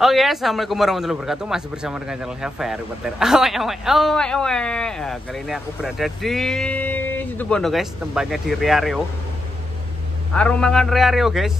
Oke, assalamualaikum warahmatullahi wabarakatuh. Masih bersama dengan channel Hefer Peter. Awe, awe, awe, awe. Nah, kali ini aku berada di situ Bondo guys, tempatnya di Riario. Arung mangan Riario guys.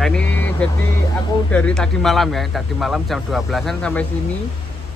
Nah ini jadi aku dari tadi malam ya, tadi malam jam 12-an sampai sini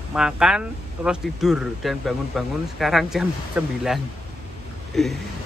makan terus tidur dan bangun-bangun sekarang jam 9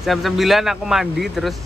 jam 9 aku mandi terus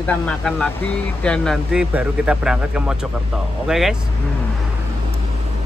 kita makan lagi dan nanti baru kita berangkat ke Mojokerto oke guys hmm.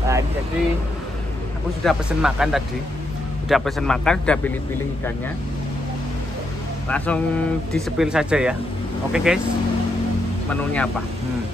Nah ini jadi aku sudah pesen makan tadi. Sudah pesen makan sudah pilih-pilih ikannya. Langsung disepil saja ya. Oke guys. Menunya apa? Hmm.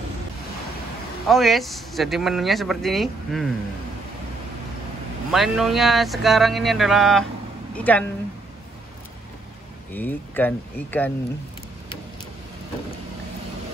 oh guys. Jadi menunya seperti ini. Hmm. menunya sekarang ini adalah ikan. Ikan ikan.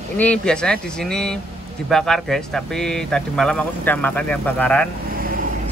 Ini biasanya di sini dibakar guys. Tapi tadi malam aku sudah makan yang bakaran.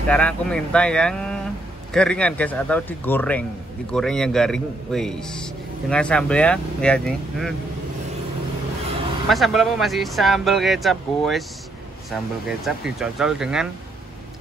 Sekarang aku minta yang garingan guys atau digoreng. Digoreng yang garing wis. Dengan sambalnya lihat nih. Hmm. mas sambal apa masih sambal kecap guys sambal kecap dicocol dengan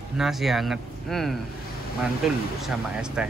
nasi hangat. Hmm, mantul sama es teh.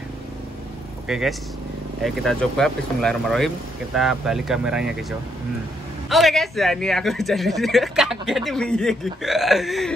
Oke guys. Ayo kita coba. Bismillahirrahmanirrahim. Kita balik kameranya guys yo. Hmm. Oke guys, ya ini aku jadi kaget nih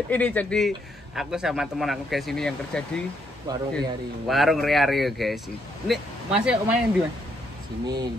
Ini jadi aku sama teman aku guys ini yang kerja di warung Riari. warung Riari guys. Ini masih omai yang di mana? Sini.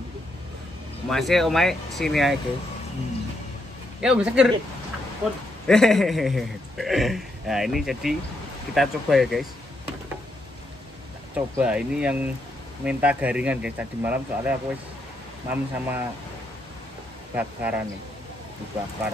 Masih omai sini aja guys. Hmm. Ya bisa ger. nah ini jadi kita coba ya guys. Coba ini yang minta garingan guys tadi malam soalnya aku wis mam sama bakaran nih dibakar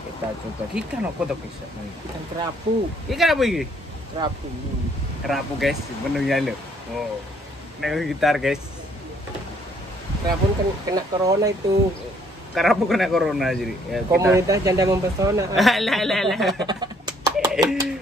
kita coba ikan apa tuh guys Ikan kerapu. ikan apa ini Kerapu. kerapu guys menunya lo oh nengok gitar guys Kerapu kan kena corona itu. kerapu kena corona jadi ya, kita- Komunitas janda mempesona. Alah, alah, alah.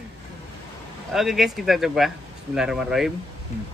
Oke guys, kita coba. Bismillahirrahmanirrahim. Hmm.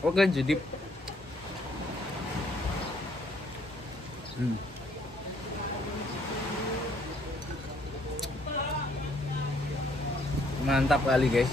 Oke, jadi Hmm. Mantap kali, guys.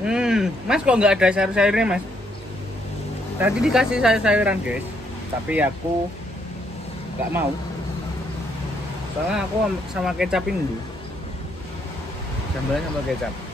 Hmm, Mas kok nggak ada sayur-sayurnya, Mas? Tadi dikasih sayur-sayuran guys, tapi aku nggak mau. Soalnya aku sama kecapin dulu. Sambalnya sama kecap.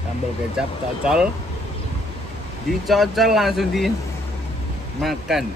Sambal kecap cocol. Dicocol langsung di makan.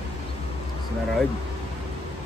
Bismillahirrahmanirrahim.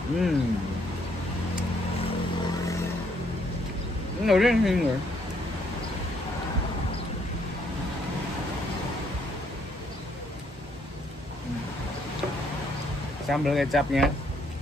Hmm. Udah ini. sambal kecapnya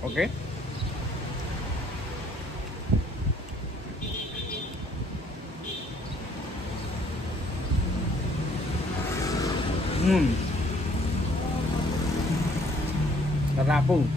oke hmm. Terapung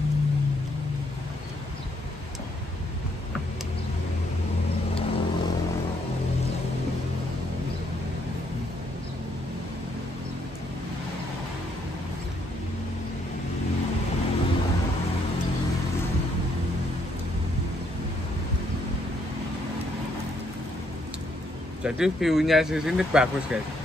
jadi view-nya di sini bagus guys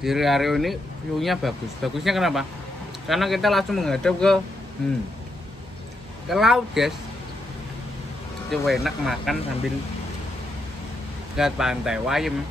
di area ini view-nya bagus. Bagusnya kenapa? Karena kita langsung menghadap ke hmm, ke laut guys. Itu enak makan sambil lihat pantai. Wayem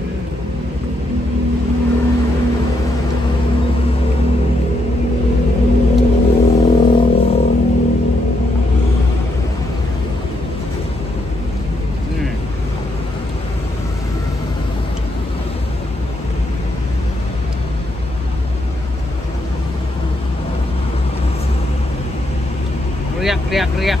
riak riak riak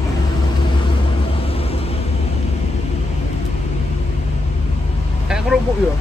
kayak kerupuk ya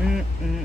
Mm, mm,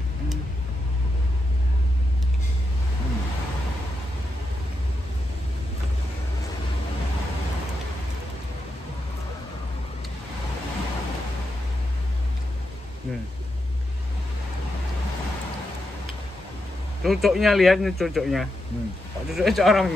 Cocoknya lihat nih cocoknya. Hmm. Kok Cocoknya seorang.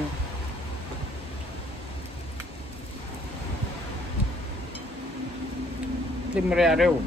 Tim Reareo.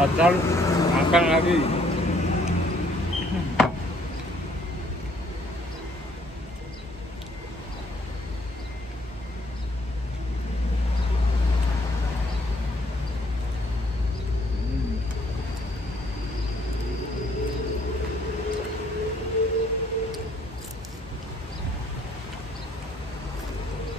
Gatal makan lagi.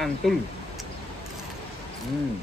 Mantul. Hmm.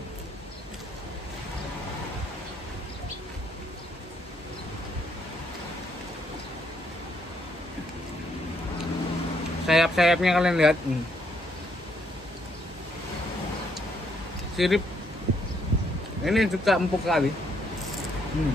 Sayap-sayapnya kalian lihat. Hmm. Sirip. Ini juga empuk kali. Hmm.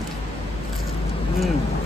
Hmm.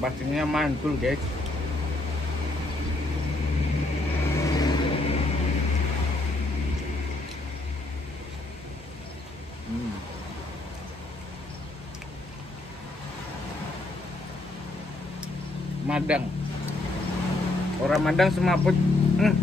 Pastinya mantul, guys. Hmm. Madang. Orang Madang semaput. Hmm.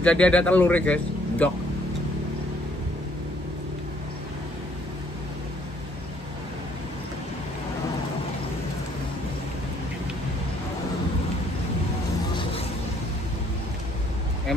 Jadi ada telur ya guys. Dok.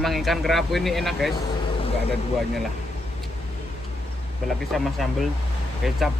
Emang ikan kerapu ini enak guys. Nggak ada duanya lah. Apalagi sama sambal kecap.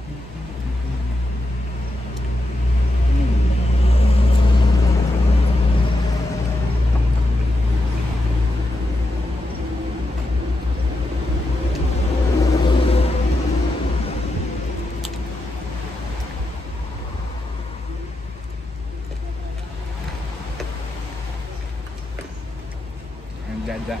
Yang jajak.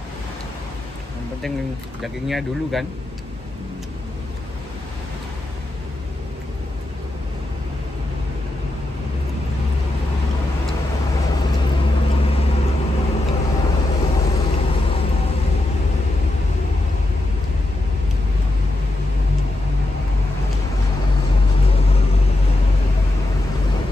Yang penting dagingnya dulu kan.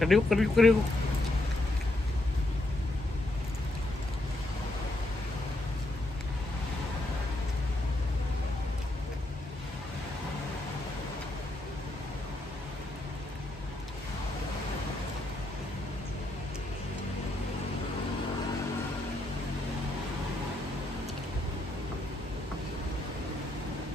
Cadê o, cadê o, cadê o?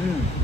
Mm.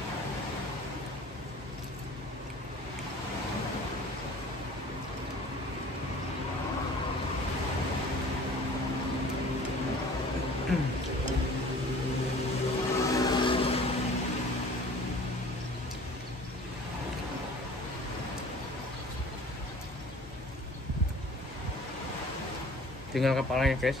Tinggal kepalanya guys.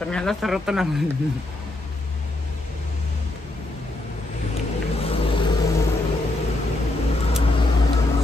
Ternyata seru tenang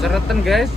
seretan guys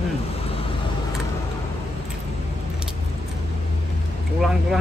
Hmm.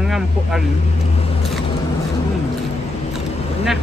Tulang-tulang ngampuk kan. Hmm. Nah.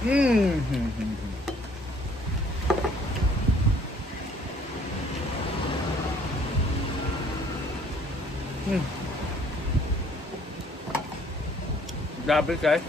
Hmm. hmm, hmm, hmm. Hmm. Udah habis guys.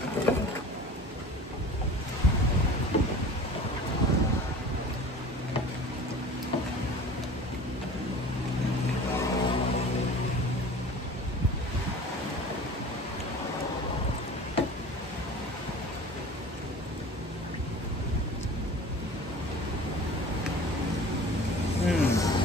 Hmm.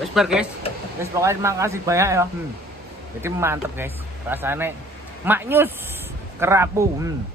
Wes bar guys. Wes pokoknya terima kasih banyak ya. Hmm. Jadi mantep guys. Rasanya maknyus kerapu. Hmm.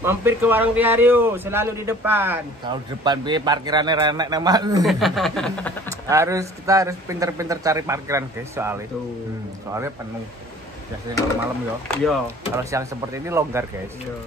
Mampir ke warung Diario, selalu di depan. Kalau di depan bi parkirannya renek nama. harus kita harus pinter-pinter cari parkiran guys soalnya. Tuh. Hmm, soalnya penuh. Biasanya malam ya. Yo. Kalau siang seperti ini longgar guys. Yo.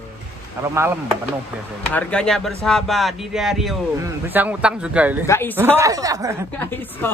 Kalau malam penuh biasanya. Harganya bersahabat di Diario. Hmm, bisa ngutang juga ini. Gak iso. Gak iso.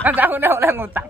Kan tahu udah oleh ngutang.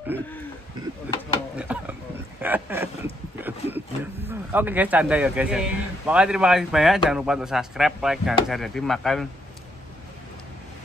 Oke guys, canda ya guys. ya. Oke. Pokoknya terima kasih banyak. Jangan lupa untuk subscribe, like, dan share. Jadi makan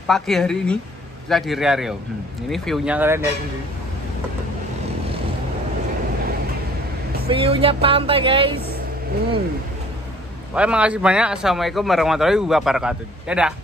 pagi hari ini kita di Rio. Hmm. Ini view-nya kalian lihat sendiri. View-nya pantai guys. Hmm. Pokoknya makasih banyak. Assalamualaikum warahmatullahi wabarakatuh. Dadah.